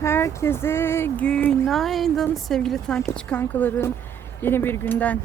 Herkese günaydın sevgili takipçi kankalarım. Yeni bir günden,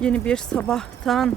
yeni bir sabahtan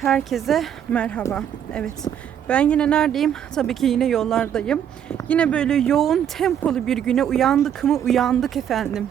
herkese merhaba. Evet, ben yine neredeyim? Tabii ki yine yollardayım. Yine böyle yoğun tempolu bir güne uyandık mı? Uyandık efendim.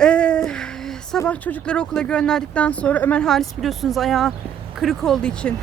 Ee, sabah çocukları okula gönderdikten sonra Ömer Halis biliyorsunuz ayağı kırık olduğu için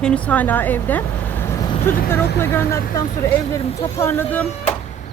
henüz hala evde. Çocukları okula gönderdikten sonra evlerimi toparladım.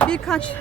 Birkaç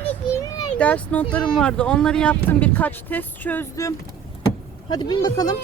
ders notlarım vardı. Onları yaptım. Birkaç test çözdüm. Hadi bin bakalım.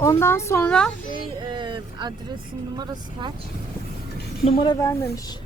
Ondan sonra Şey, e, adresin numarası kaç? numara vermemiş.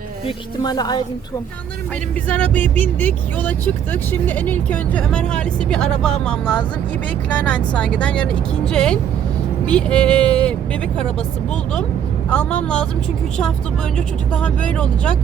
E, Büyük ihtimalle Aydın Tum. Canlarım benim biz arabaya bindik, yola çıktık. Şimdi en ilk önce Ömer Halis'e bir araba almam lazım. eBay Kleinanzeigen'den yani ikinci el bir eee, bebek arabası buldum. Almam lazım çünkü 3 hafta boyunca çocuk daha böyle olacak.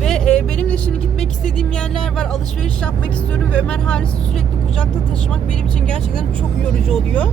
Ve eee, benim de şimdi gitmek istediğim yerler var. Alışveriş yapmak istiyorum ve Ömer Halis'i sürekli kucakta taşımak benim için gerçekten çok yorucu oluyor.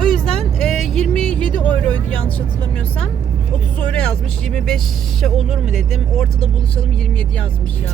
O yüzden eee, 27 euroydu yanlış hatırlamıyorsam. 30 euro yazmış. 25'e olur mu dedim. Ortada buluşalım 27 yazmış ya.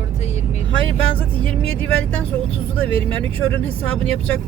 Orta 27. Hayır ben zaten 27'yi verdikten sonra 30'u da vereyim. Yani 3 euronun hesabını yapacak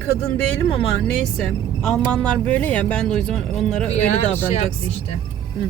kadın değilim ama neyse. Almanlar böyle ya ben de o yüzden onlara Ya, öyle şey yaptı davranacaksın. işte. Hı.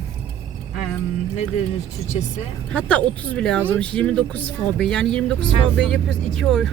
Em, ne denir Türkçesi? Hatta 30 bile yazmış. 29 FB. Yani 29 FB yapıyoruz 2 euro.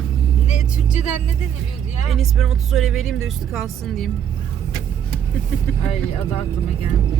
Ne Türkçeden ne deniliyordu ya? En iyisi ben 30 euro vereyim de üstü kalsın diyeyim. Ay adı aklıma geldi.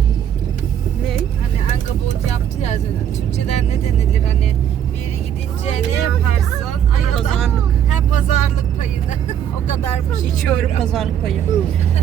Ne? Hani Ankabot yaptı ya Türkçeden ne denilir hani bir yere gidince ne yaparsın? Ay adı- Pazarlık. Ha pazarlık payını. o kadarmış. 2 euro pazarlık payı.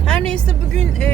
Her neyse bugün e,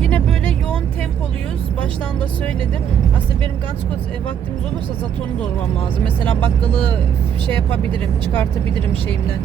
yine böyle yoğun tempoluyuz. Baştan da söyledim. Aslında benim Ganskot e, vaktimiz olursa Zaton'u doğurmam lazım. Mesela bakkalı şey yapabilirim, çıkartabilirim şeyimden.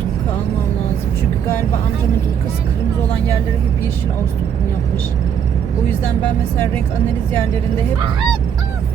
Tulka almam lazım. Çünkü galiba amcamın tulkası kırmızı olan yerleri hep yeşil Ağustos yapmış. O yüzden ben mesela renk analiz yerlerinde hep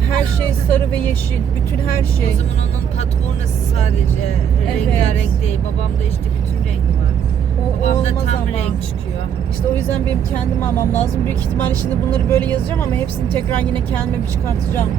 her şey sarı ve yeşil. Bütün her O şey. zaman onun patronası sadece Evet. rengarenk değil. Babamda işte bütün renk var. O, o Babamda olmaz tam ama. renk çıkıyor. İşte o yüzden benim kendim almam lazım. Büyük ihtimalle şimdi bunları böyle yazacağım ama hepsini tekrar yine kendime bir çıkartacağım.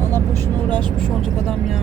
Valla boşuna uğraşmış olacak adam ya.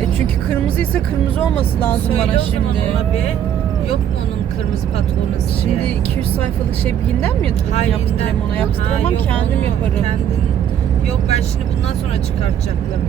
E çünkü kırmızı ise kırmızı olması lazım Söyle bana o zaman şimdi. ona bir. Yok mu onun kırmızı patronası Şimdi diye? 200 sayfalık şey binden mi yaptırayım, yaptırayım ona? Yaptıramam Ha, yok, kendim onu yaparım. Kendin... Yok ben şimdi bundan sonra çıkartacaklarım.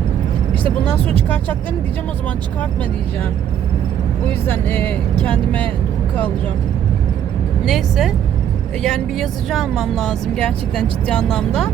İşte bundan sonra çıkartacaklarını diyeceğim o zaman çıkartma diyeceğim. O yüzden e, kendime alacağım. Neyse e, yani bir yazıcı almam lazım gerçekten ciddi anlamda.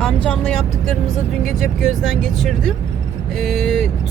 Amcamla yaptıklarımızı dün gece hep gözden geçirdim. E,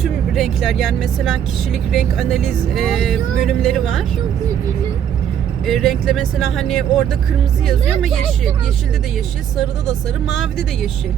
tüm renkler yani mesela kişilik renk analiz e, bölümleri var. E, renkle mesela hani orada kırmızı yazıyor ama yeşil. Yeşilde de yeşil, sarıda da sarı, mavide de yeşil.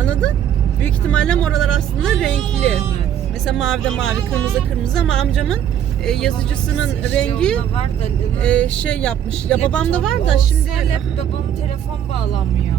Anladın? Büyük ihtimalle oralar aslında renkli. Mesela mavide mavi, kırmızı kırmızı ama amcamın e, yazıcısının rengi var da, e, şey yapmış. Ya babamda var da şimdi olsa lap- babamın telefon bağlanmıyor.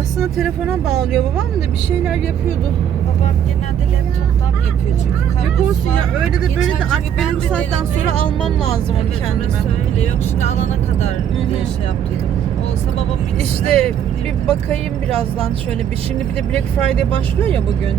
aslında telefona bağlıyor babam da bir şeyler yapıyordu. Babam genelde laptoptan yapıyor çünkü Yok kablosu olsun var. ya öyle de böyle Geçen de artık ben benim bu de saatten denedim. sonra almam lazım onu Evet, kendime. orası öyle. Yok şimdi alana kadar diye şey yaptıydım. Olsa babamın İşte bir bakayım birazdan şöyle bir şimdi bir de Black Friday başlıyor ya bugün.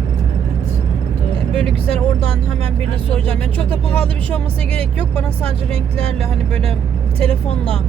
Böyle güzel oradan hemen birine soracağım. Yani çok da pahalı bir şey olmasına gerek yok. Bana sadece renklerle hani böyle telefonla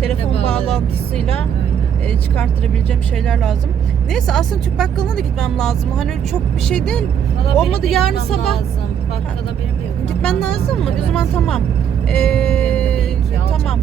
telefon bağlantısıyla e, çıkarttırabileceğim şeyler lazım. Neyse aslında Türk bakkalına da gitmem lazım. Hani çok bir şey değil. Valla Olmadı, benim de yarın gitmem sabah- Lazım. Bakkala benim de gitmem Gitmen lazım mı? Evet. O zaman tamam. Ee, Benim de bir iki tamam.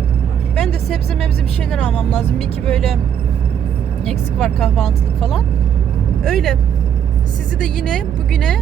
Ben de sebze mebze bir şeyler almam lazım. Bir iki böyle eksik var kahvaltılık falan. Öyle. Sizi de yine bugüne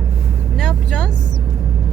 ne yapacağız?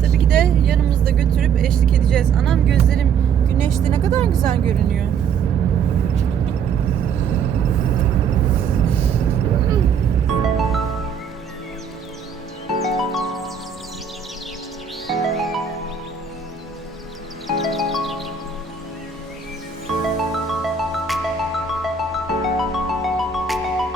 Tabii ki de yanımızda götürüp eşlik edeceğiz. Anam gözlerim güneşte ne kadar güzel görünüyor.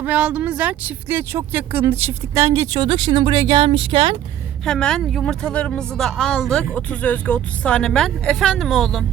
Arabayı aldığımız yer çiftliğe çok yakındı. Çiftlikten geçiyorduk. Şimdi buraya gelmişken hemen yumurtalarımızı da aldık. 30 Özge, 30 tane ben. Efendim oğlum?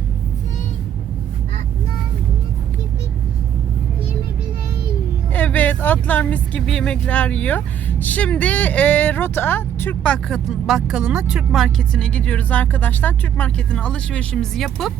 Evet, atlar mis gibi yemekler yiyor. Şimdi e, rota Türk bakkal- bakkalına, Türk marketine gidiyoruz arkadaşlar. Türk marketine alışverişimizi yapıp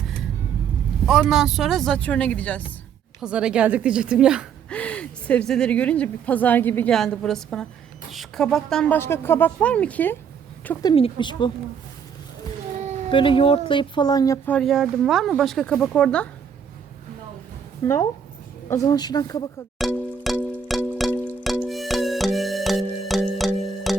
ondan sonra Zatürn'e gideceğiz. Pazara geldik diyecektim ya. Sebzeleri görünce bir pazar gibi geldi burası bana. Şu kabaktan başka kabak var mı ki? Çok da minikmiş bu. Böyle yoğurtlayıp falan yapar yerdim. Var mı başka kabak orada? No. O zaman şuradan kabak al.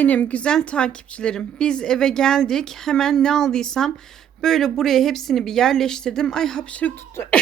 Benim, güzel takipçilerim. Biz eve geldik. Hemen ne aldıysam böyle buraya hepsini bir yerleştirdim. Ay hapşırık tuttu.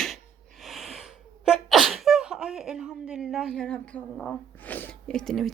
Ay elhamdülillah ya Rabbi Yehdine.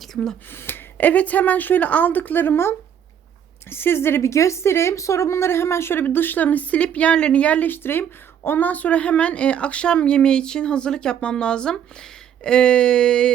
Evet hemen şöyle aldıklarımı sizlere bir göstereyim. Sonra bunları hemen şöyle bir dışlarını silip yerlerini yerleştireyim. Ondan sonra hemen e, akşam yemeği için hazırlık yapmam lazım. E,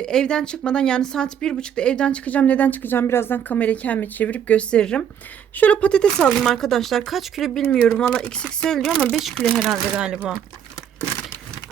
evden çıkmadan yani saat bir buçukta evden çıkacağım. Neden çıkacağım birazdan kamerayı kendime çevirip gösteririm. Şöyle patates aldım arkadaşlar. Kaç kilo bilmiyorum. Valla XXL diyor ama 5 kilo herhalde galiba.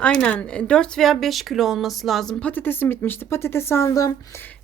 Aynen 4 veya 5 kilo olması lazım. Patatesim bitmişti. Patates aldım.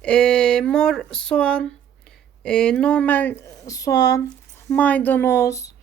E, mor soğan, e, normal soğan, maydanoz,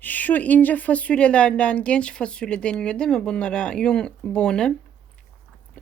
şu ince fasulyelerden genç fasulye deniliyor değil mi bunlara? Yung bohne.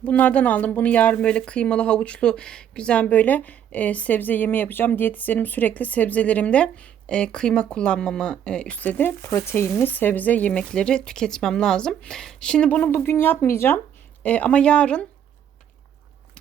Bunlardan aldım. Bunu yarın böyle kıymalı havuçlu güzel böyle e, sebze yeme yapacağım. Diyetisyenim sürekli sebzelerimde e, kıyma kullanmamı e, istedi. Proteinli sebze yemekleri tüketmem lazım. Şimdi bunu bugün yapmayacağım. E, ama yarın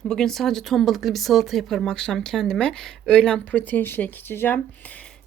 Bugün sadece ton balıklı bir salata yaparım akşam kendime. Öğlen protein shake içeceğim.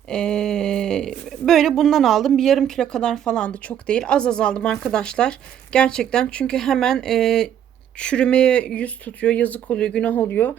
Ee, böyle bundan aldım. Bir yarım kilo kadar falandı. Çok değil. Az az aldım arkadaşlar. Gerçekten çünkü hemen e, çürümeye yüz tutuyor. Yazık oluyor. Günah oluyor.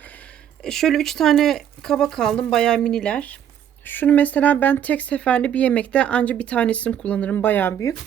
E, şöyle 3 tane kabak aldım. Bayağı miniler. Şunu mesela ben tek seferde bir yemekte anca bir tanesini kullanırım. Bayağı büyük.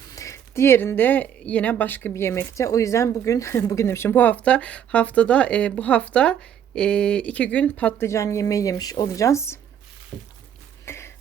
Diğerinde yine başka bir yemekte. O yüzden bugün bugün demişim bu hafta haftada e, bu hafta e, iki gün patlıcan yemeği yemiş olacağız.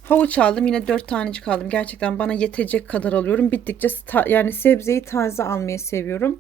Havuç aldım. Yine dört tanecik aldım. Gerçekten bana yetecek kadar alıyorum. Bittikçe yani sebzeyi taze almayı seviyorum.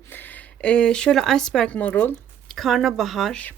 Ee, şöyle iceberg marul, karnabahar,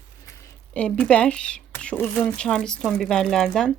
e, biber, şu uzun charleston biberlerden.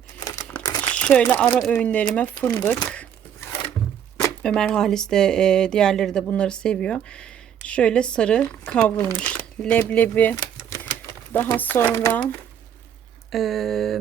Şöyle ara öğünlerime fındık. Ömer Halis de e, diğerleri de bunları seviyor. Şöyle sarı kavrulmuş leblebi. Daha sonra eee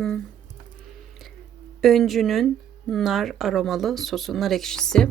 öncünün nar aromalı sosu, nar ekşisi.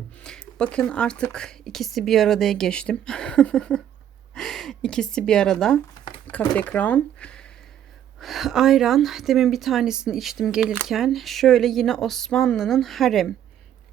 Bakın artık ikisi bir aradaya geçtim. ikisi bir arada. Cafe Crown. Ayran. Demin bir tanesini içtim gelirken. Şöyle yine Osmanlı'nın harem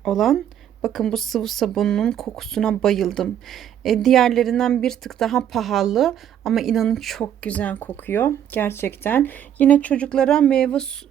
olan. Bakın bu sıvı sabunun kokusuna bayıldım. E, diğerlerinden bir tık daha pahalı ama inanın çok güzel kokuyor. Gerçekten. Yine çocuklara meyve su-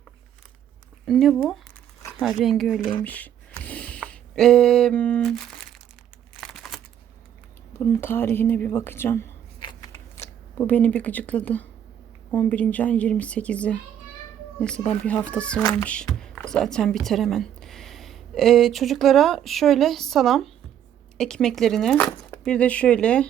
ne bu? Ha rengi öyleymiş. Ee, bunun tarihine bir bakacağım. Bu beni bir gıcıkladı. 11. ay 28'i. Mesela bir haftası varmış. Zaten biter hemen. Ee, çocuklara şöyle salam ekmeklerini bir de şöyle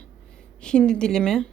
hindi dilimi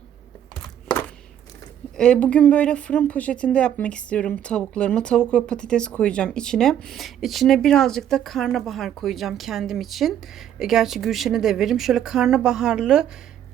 e, bugün böyle fırın poşetinde yapmak istiyorum tavuklarımı. Tavuk ve patates koyacağım içine. İçine birazcık da karnabahar koyacağım kendim için. E, gerçi Gülşen'e de veririm. Şöyle karnabaharlı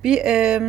bir e,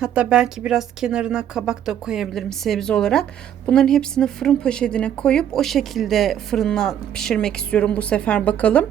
hatta belki biraz kenarına kabak da koyabilirim sebze olarak. Bunların hepsini fırın poşetine koyup o şekilde fırına pişirmek istiyorum bu sefer bakalım.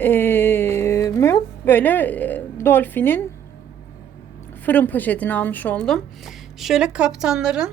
E, böyle e, Dolphin'in fırın poşetini almış oldum. Şöyle kaptanların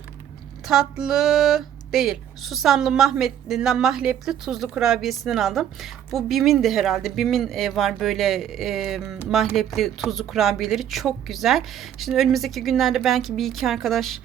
tatlı değil. Susamlı mahmetlinden mahlepli tuzlu kurabiyesinden aldım. Bu Bim'in de herhalde. Bim'in e, var böyle e, mahlepli tuzlu kurabiyeleri. Çok güzel. Şimdi önümüzdeki günlerde belki bir iki arkadaş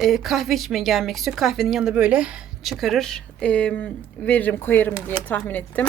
e, kahve içmeye gelmek istiyor. Kahvenin yanında böyle çıkarır e, veririm koyarım diye tahmin ettim.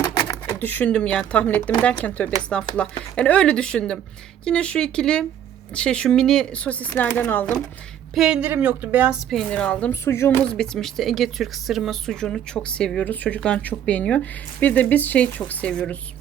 E, düşündüm yani tahmin ettim derken tövbe estağfurullah. Yani öyle düşündüm. Yine şu ikili şey şu mini sosislerden aldım. Peynirim yoktu. Beyaz peynir aldım. Sucuğumuz bitmişti. Ege Türk sırma sucuğunu çok seviyoruz. Çocuklar çok beğeniyor. Bir de biz şeyi çok seviyoruz.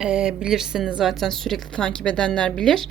Ee, bilirsiniz zaten sürekli takip edenler bilir.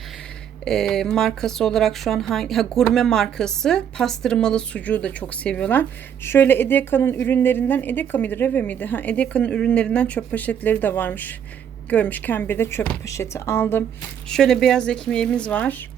Ee, markası olarak şu an hangi ha, gurme markası pastırmalı sucuğu da çok seviyorlar. Şöyle Edeka'nın ürünlerinden Edeka mıydı Reve miydi? Ha, Edeka'nın ürünlerinden çöp poşetleri de varmış görmüşken bir de çöp poşeti aldım. Şöyle beyaz ekmeğimiz var.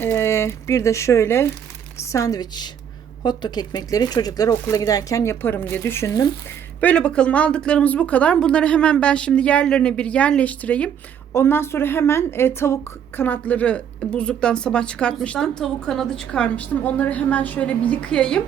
Ee, bir de şöyle sandviç hot dog ekmekleri çocuklara okula giderken yaparım diye düşündüm. Böyle bakalım aldıklarımız bu kadar. Bunları hemen ben şimdi yerlerine bir yerleştireyim. Ondan sonra hemen e, tavuk kanatları buzluktan sabah çıkartmıştım. Buzluktan tavuk kanadı çıkarmıştım. Onları hemen şöyle bir yıkayayım.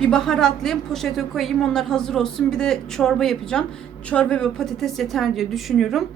Bir baharatlayayım, poşete koyayım. Onlar hazır olsun. Bir de çorba yapacağım. Çorba ve patates yeter diye düşünüyorum.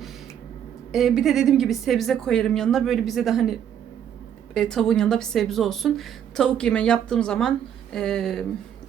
E, bir de dediğim gibi sebze koyarım yanına. Böyle bize de hani e, tavuğun yanında bir sebze olsun. Tavuk yemeği yaptığım zaman e,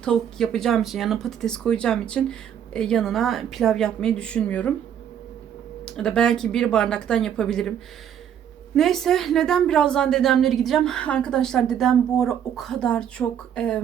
tavuk yapacağım için yanına patates koyacağım için e, yanına pilav yapmayı düşünmüyorum. Ya da belki bir bardaktan yapabilirim. Neyse neden birazdan dedemlere gideceğim? Arkadaşlar dedem bu ara o kadar çok e,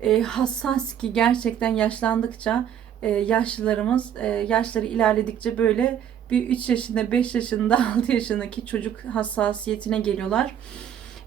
e, hassas ki gerçekten yaşlandıkça e, yaşlılarımız e, yaşları ilerledikçe böyle bir 3 yaşında, 5 yaşında, 6 yaşındaki çocuk hassasiyetine geliyorlar.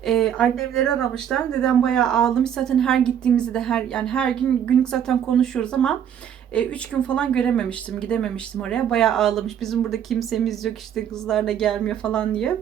Ee, annemleri aramışlar. Dedem bayağı ağlamış. Zaten her gittiğimizde de her yani her gün günlük zaten konuşuyoruz ama 3 gün falan görememiştim. Gidememiştim oraya. Bayağı ağlamış. Bizim burada kimsemiz yok işte kızlar da gelmiyor falan diye.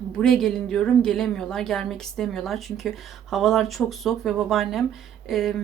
Buraya gelin diyorum. Gelemiyorlar. Gelmek istemiyorlar. Çünkü havalar çok soğuk ve babaannem e,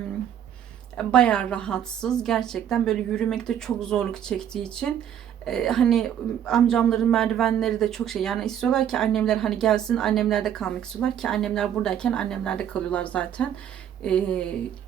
bayağı rahatsız. Gerçekten böyle yürümekte çok zorluk çektiği için e, hani amcamların merdivenleri de çok şey yani istiyorlar ki annemler hani gelsin annemlerde kalmak istiyorlar ki annemler buradayken annemlerde kalıyorlar zaten E,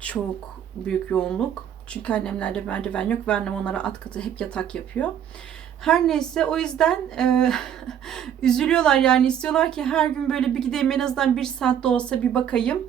çok büyük yoğunluk çünkü annemlerde merdiven yok ve annem onlara at katı hep yatak yapıyor. Her neyse o yüzden e, üzülüyorlar yani istiyorlar ki her gün böyle bir gideyim en azından bir saatte olsa bir bakayım.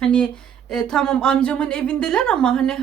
Hani e, tamam amcamın evindeler ama hani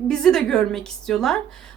bizi de görmek istiyorlar.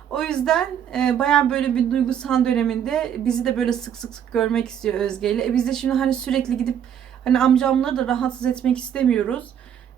O yüzden e, bayağı böyle bir duygusal döneminde bizi de böyle sık sık sık görmek istiyor Özge ile. E, biz de şimdi hani sürekli gidip hani amcamları da rahatsız etmek istemiyoruz.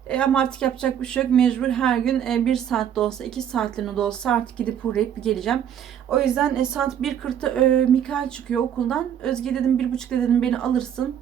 E, ama artık yapacak bir şey yok. Mecbur her gün e, bir saat de olsa, iki saatliğine de olsa artık gidip uğrayıp geleceğim. O yüzden e, saat 1.40'da e, Mikael çıkıyor okuldan. Özge dedim bir buçukta dedim beni alırsın.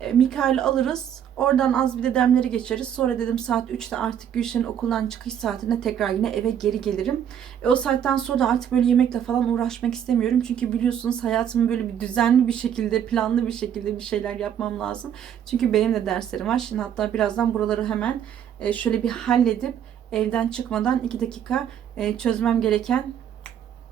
E, Mikael'i alırız. Oradan az bir de demleri geçeriz. Sonra dedim saat 3'te artık Gülşen'in okuldan çıkış saatinde tekrar yine eve geri gelirim. E, o saatten sonra da artık böyle yemekle falan uğraşmak istemiyorum. Çünkü biliyorsunuz hayatımı böyle bir düzenli bir şekilde, planlı bir şekilde bir şeyler yapmam lazım. Çünkü benim de derslerim var. Şimdi hatta birazdan buraları hemen e, şöyle bir halledip evden çıkmadan 2 dakika e, çözmem gereken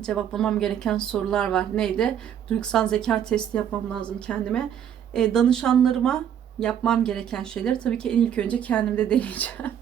cevaplamam gereken sorular var. Neydi? Duygusal zeka testi yapmam lazım kendime. E, danışanlarıma yapmam gereken şeyleri tabii ki en ilk önce kendimde deneyeceğim.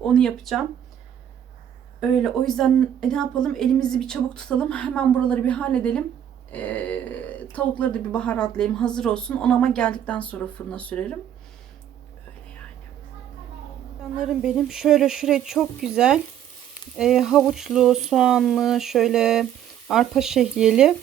Onu yapacağım. Öyle o yüzden e, ne yapalım? Elimizi bir çabuk tutalım. Hemen buraları bir halledelim. E, tavukları da bir baharatlayayım. Hazır olsun. Onu ama geldikten sonra fırına sürerim. Canlarım benim. Şöyle şurayı çok güzel e, havuçlu, soğanlı, şöyle arpa şehriyeli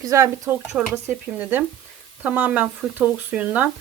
güzel bir tavuk çorbası yapayım dedim. Tamamen full tavuk suyundan.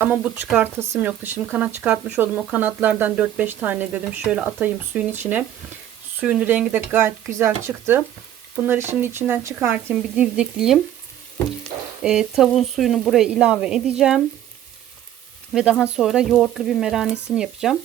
Ama bu çıkartasım yoktu. Şimdi kanat çıkartmış oldum. O kanatlardan 4-5 tane dedim. Şöyle atayım suyun içine. Suyun rengi de gayet güzel çıktı. Bunları şimdi içinden çıkartayım. Bir divdikleyeyim. E, tavuğun suyunu buraya ilave edeceğim. Ve daha sonra yoğurtlu bir meranesini yapacağım.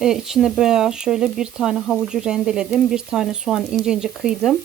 E, içine böyle şöyle bir tane havucu rendeledim. Bir tane soğan ince ince kıydım.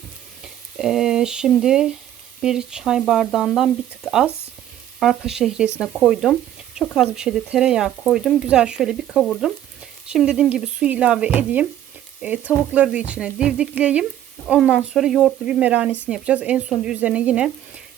E, şimdi bir çay bardağından bir tık az arpa şehriyesine koydum. Çok az bir şey de tereyağı koydum. Güzel şöyle bir kavurdum. Şimdi dediğim gibi su ilave edeyim. E, tavukları da içine divdikleyeyim. Ondan sonra yoğurtlu bir meranesini yapacağız. En sonunda üzerine yine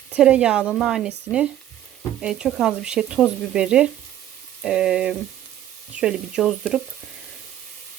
tereyağlı nanesini e, çok az bir şey toz biberi e, şöyle bir cozdurup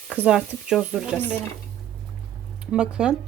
kızartıp cozduracağız. Bakın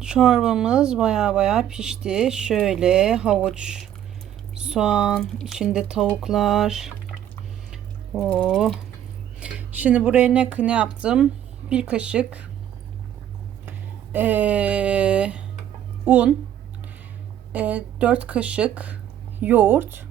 çorbamız baya baya pişti. Şöyle havuç, soğan, içinde tavuklar. Oo. Şimdi buraya ne ne yaptım? Bir kaşık ee, un, e, 4 kaşık yoğurt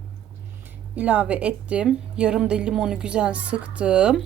ilave ettim. Yarım da limonu güzel sıktım.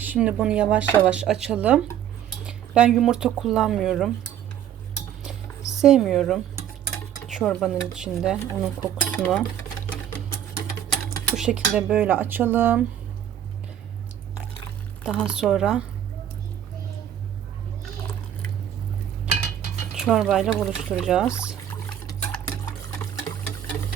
Şimdi bunu yavaş yavaş açalım. Ben yumurta kullanmıyorum. Sevmiyorum. Çorbanın içinde onun kokusunu. Bu şekilde böyle açalım. Daha sonra çorbayla buluşturacağız.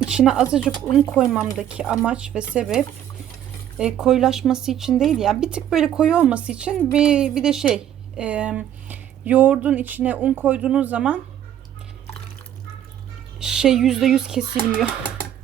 İçine azıcık un koymamdaki amaç ve sebep e, koyulaşması için değil ya bir tık böyle koyu olması için bir, bir de şey e, yoğurdun içine un koyduğunuz zaman şey yüzde yüz kesilmiyor.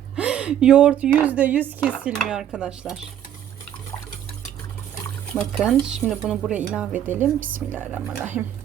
Yoğurt yüzde yüz kesilmiyor arkadaşlar. Bakın şimdi bunu buraya ilave edelim. Bismillahirrahmanirrahim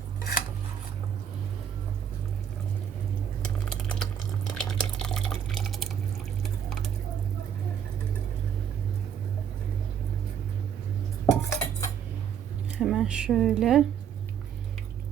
Hemen şöyle.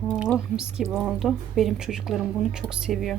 Oh mis gibi oldu. Benim çocuklarım bunu çok seviyor.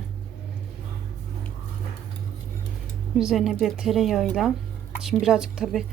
Üzerine bir tereyağıyla. Şimdi birazcık tabi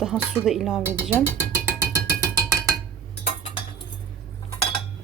daha su da ilave edeceğim.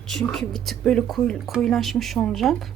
Çünkü bir tık böyle koyu, koyulaşmış olacak.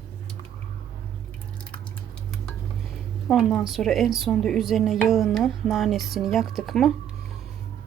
Ondan sonra en sonunda üzerine yağını, nanesini yaktık mı?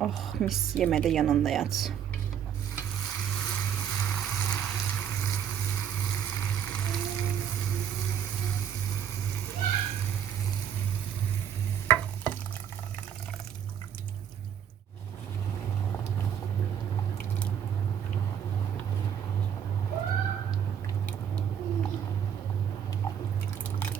Oh mis yeme de yanında yat.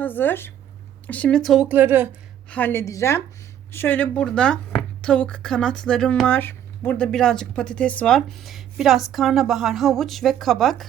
hazır. Şimdi tavukları halledeceğim. Şöyle burada tavuk kanatlarım var. Burada birazcık patates var. biraz karnabahar, havuç ve kabak.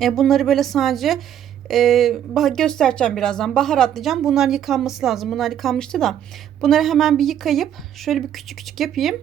E, bunları böyle sadece e, göstereceğim birazdan. Baharatlayacağım. Bunlar yıkanması lazım. Bunlar yıkanmıştı da. Bunları hemen bir yıkayıp şöyle bir küçük küçük yapayım.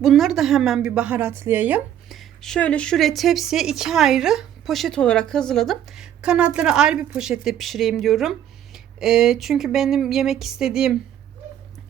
Bunları da hemen bir baharatlayayım. Şöyle şuraya tepsiye iki ayrı poşet olarak hazırladım. Kanatları ayrı bir poşette pişireyim diyorum. E, çünkü benim yemek istediğim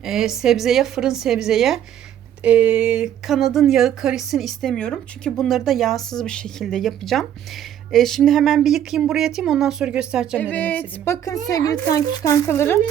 e, sebzeye, fırın sebzeye e, kanadın yağı karışsın istemiyorum. Çünkü bunları da yağsız bir şekilde yapacağım. E, şimdi hemen bir yıkayayım buraya atayım ondan sonra göstereceğim Evet, bakın sevgili küçük kankalarım.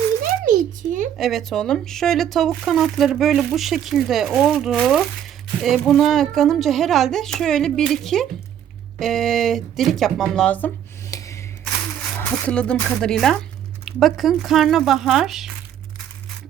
Evet oğlum. Şöyle tavuk kanatları böyle bu şekilde oldu. E, buna kanımca herhalde şöyle bir iki e, delik yapmam lazım. Hatırladığım kadarıyla. Bakın karnabahar,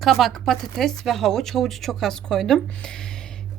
kabak, patates ve havuç. Havucu çok az koydum.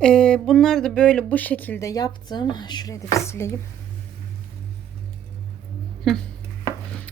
E, bunları da böyle bu şekilde yaptım. Şurayı da bir sileyim.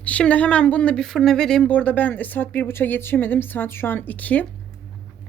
Şimdi hemen bunu da bir fırına vereyim. Bu arada ben saat bir buçuğa yetişemedim. Saat şu an 2.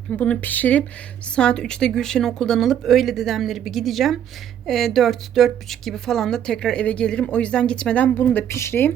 Bunu pişirip saat 3'te Gülşen'i okuldan alıp öyle dedemleri bir gideceğim. E, 4 4.30 gibi falan da tekrar eve gelirim. O yüzden gitmeden bunu da pişireyim.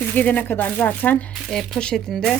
Biz gelene kadar zaten e, poşetinde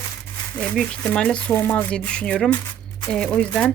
e, büyük ihtimalle soğumaz diye düşünüyorum. E, o yüzden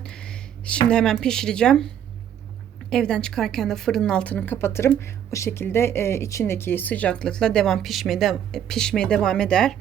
şimdi hemen pişireceğim. Evden çıkarken de fırının altını kapatırım. O şekilde e, içindeki sıcaklıkla devam pişmeye de, pişmeye devam eder.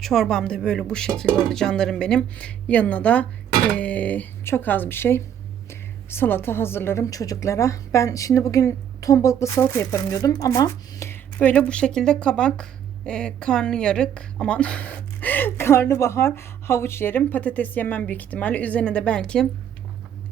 Çorbam da böyle bu şekilde oldu canlarım benim. Yanına da e, çok az bir şey salata hazırlarım çocuklara. Ben şimdi bugün ton balıklı salata yaparım diyordum ama böyle bu şekilde kabak, e, karnıyarık, aman karnabahar, havuç yerim. Patates yemem büyük ihtimalle. Üzerine de belki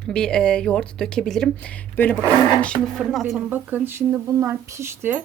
bir e, yoğurt dökebilirim. Böyle bakalım bunu şimdi fırına atalım. Bakın şimdi bunlar pişti.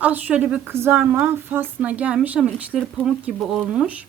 Az şöyle bir kızarma faslına gelmiş ama içleri pamuk gibi olmuş.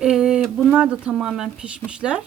E, bunlar da tamamen pişmişler.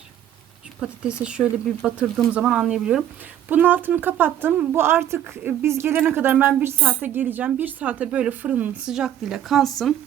Şu patatesi şöyle bir batırdığım zaman anlayabiliyorum. Bunun altını kapattım. Bu artık e, biz gelene kadar ben bir saate geleceğim. Bir saate böyle fırının sıcaklığıyla kalsın.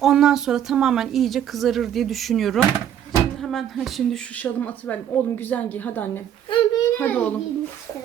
Ondan sonra tamamen iyice kızarır diye düşünüyorum. Hemen ha, şimdi şu şalımı atıverelim. Oğlum güzel giy hadi annem. Hadi oğlum.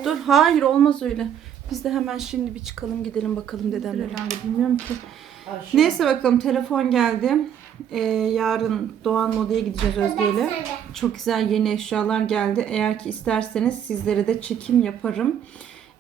Dur hayır olmaz öyle. Biz de hemen şimdi bir çıkalım gidelim bakalım dedemlere. Bilmiyorum ki. Neyse bakalım telefon geldi. Ee, yarın Doğan Moda'ya gideceğiz Özge ile. Çok güzel yeni eşyalar geldi. Eğer ki isterseniz sizlere de çekim yaparım.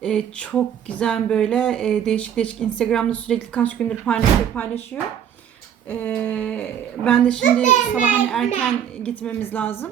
Ee, çok güzel böyle e, değişik değişik Instagram'da sürekli kaç gündür paylaşıyor paylaşıyor. Ee, ben de şimdi sabah hani erken gitmemiz lazım.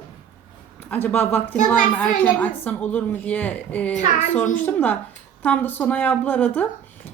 Acaba vaktin var mı erken açsan olur mu diye e, sormuştum da tam da Sonay abla aradı.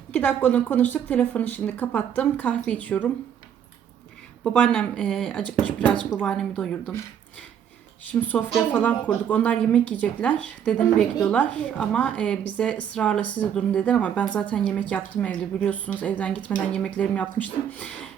İki dakika onunla konuştuk. Telefonu şimdi kapattım. Kahve içiyorum. Babaannem e, acıkmış birazcık babaannemi doyurdum. Şimdi sofraya falan kurduk. Onlar yemek yiyecekler. Dedemi bekliyorlar. Ama e, bize ısrarla size durun dediler ama ben zaten yemek yaptım evde biliyorsunuz. Evden gitmeden yemeklerimi yapmıştım.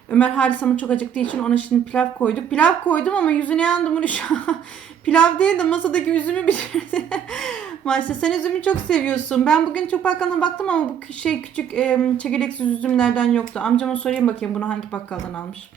Ömer Halis ama çok acıktığı için ona şimdi pilav koyduk. Pilav koydum ama yüzüne yandım bunu şu an. pilav değil de masadaki üzümü bitirdi. Maalesef sen üzümü çok seviyorsun. Ben bugün çok bakkalına baktım ama bu şey küçük e, çekirdeksiz üzümlerden yoktu. Amcama sorayım bakayım bunu hangi bakkaldan almış.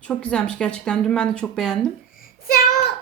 Çok güzelmiş gerçekten. Dün ben de çok beğendim. Sen o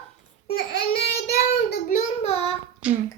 ne- neyden oldu biliyor musun?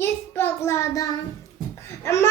Yüz baklardan. Ama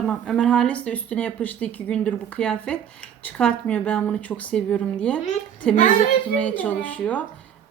tamam. Ömer Halis de üstüne yapıştı iki gündür bu kıyafet. Çıkartmıyor ben bunu çok seviyorum diye. Temizle tutmaya çalışıyor.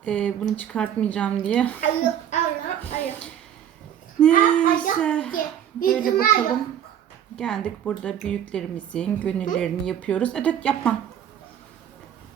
Ee, bunu çıkartmayacağım diye. Neyse. Böyle bakalım. Geldik burada büyüklerimizin gönüllerini yapıyoruz. Evet yapma.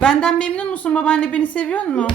Benden memnun musun babaanne? Beni seviyor mu?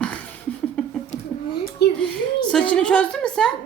Saçını çözdün mü sen?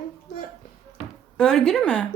Örgülü mü?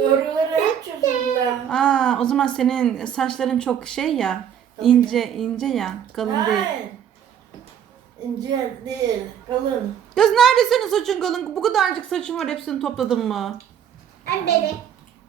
Örüleri hep çözüldü. Aa, o zaman senin saçların çok şey ya. ince ince ya. Kalın değil. Hayır. İnce değil, kalın. Kız nerede senin saçın kalın? Bu kadarcık saçın var hepsini topladın mı? Ben bebek.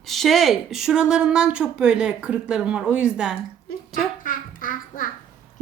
Şey, şuralarından çok böyle kırıklarım var o yüzden. Ha.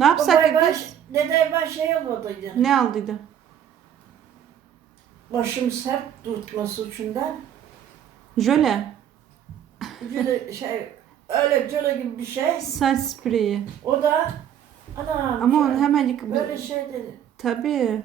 Ne yapsak Babay ki baş, kız? dede baş şey yapmadıydı. Ne aldıydı? Başım sert tutması içinden. Jöle. Jöle şey, öyle jöle gibi bir şey. Saç spreyi. O da ana Ama onu hemen yık... böyle şey dedi. Tabii.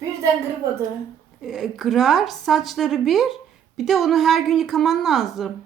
Birden kırmadı. e, kırar. Saçları bir. Bir de onu her gün yıkaman lazım.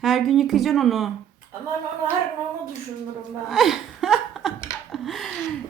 Her gün yıkayacaksın onu. Aman onu her gün onu düşünürüm ben.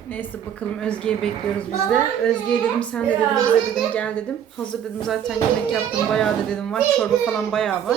Neyse bakalım Özge'yi bekliyoruz biz de. Özge'ye dedim sen de dedim bize dedim gel dedim. Hazır dedim zaten yemek yaptım bayağı da dedim var. Çorba falan bayağı var.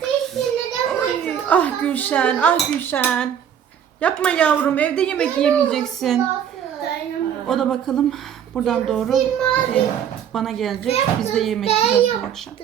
Sesini de Ay, ah Gülşen ah Gülşen. Yapma yavrum evde yemek yemeyeceksin. O da bakalım buradan doğru e, bana gelecek. Biz de yemek yiyeceğiz bu akşam.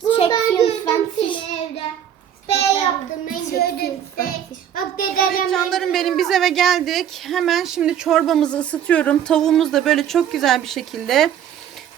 Gördüm seni evde. Ben yaptım ben gördüm seni. Bak dedem Canlarım benim biz eve geldik. Hemen şimdi çorbamızı ısıtıyorum. Tavuğumuz da böyle çok güzel bir şekilde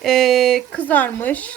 e, kızarmış.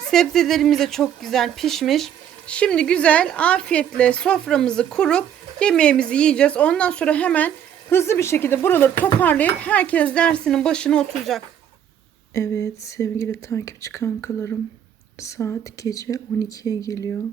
Sebzelerimiz de çok güzel pişmiş. Şimdi güzel afiyetle soframızı kurup yemeğimizi yiyeceğiz. Ondan sonra hemen hızlı bir şekilde buraları toparlayıp herkes dersinin başına oturacak. Evet sevgili takipçi kankalarım. Saat gece 12'ye geliyor.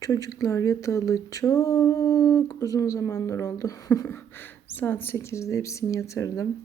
Çocuklar yatalı çok uzun zamanlar oldu. Saat 8'de hepsini yatırdım.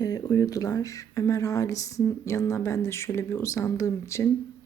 Ee, uyudular. Ömer Halis'in yanına ben de şöyle bir uzandığım için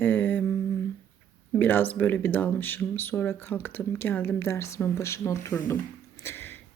ee, biraz böyle bir dalmışım. Sonra kalktım geldim dersimin başına oturdum.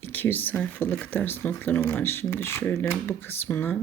200 sayfalık ders notlarım var. Şimdi şöyle bu kısmına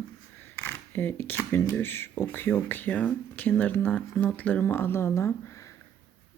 e, iki gündür okuya okuya kenarına notlarımı ala ala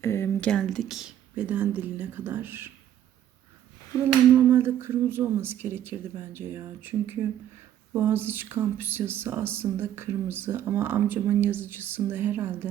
e, geldik beden diline kadar. Buralar normalde kırmızı olması gerekirdi bence ya. Çünkü Boğaziçi kampüs yazısı aslında kırmızı ama amcamın yazıcısında herhalde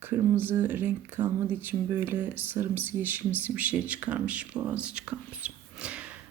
kırmızı renk kalmadığı için böyle sarımsı yeşilimsi bir şey çıkarmış Boğaziçi kampüsü.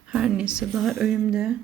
Her neyse daha önümde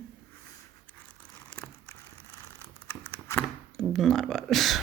bunlar var.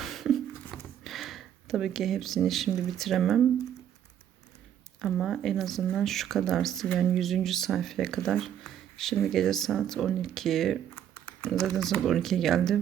Tabii ki hepsini şimdi bitiremem. Ama en azından şu kadarsı yani 100. sayfaya kadar. Şimdi gece saat 12. Zaten saat 12 geldi.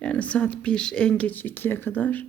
Yani saat 1 en geç 2'ye kadar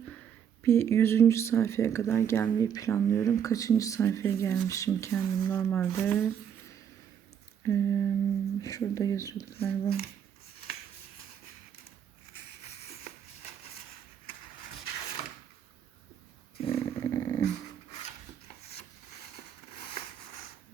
bir 100. sayfaya kadar gelmeyi planlıyorum. Kaçıncı sayfaya gelmişim kendim normalde. Ee, şurada yazıyordu galiba.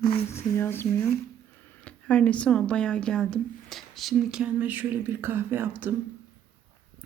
Neyse yazmıyor. Her neyse ama bayağı geldim. Şimdi kendime şöyle bir kahve yaptım.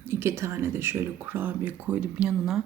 İki tane de şöyle kurabiye koydum yanına.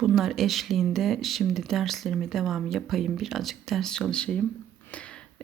Bunlar eşliğinde şimdi derslerime devam yapayım. Birazcık ders çalışayım.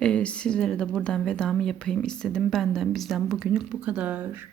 Ee, sizlere de buradan vedamı yapayım istedim. Benden bizden bugünlük bu kadar.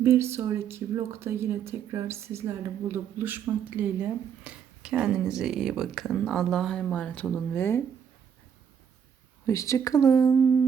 Bir sonraki vlogda yine tekrar sizlerle burada buluşmak dileğiyle. Kendinize iyi bakın. Allah'a emanet olun ve hoşçakalın.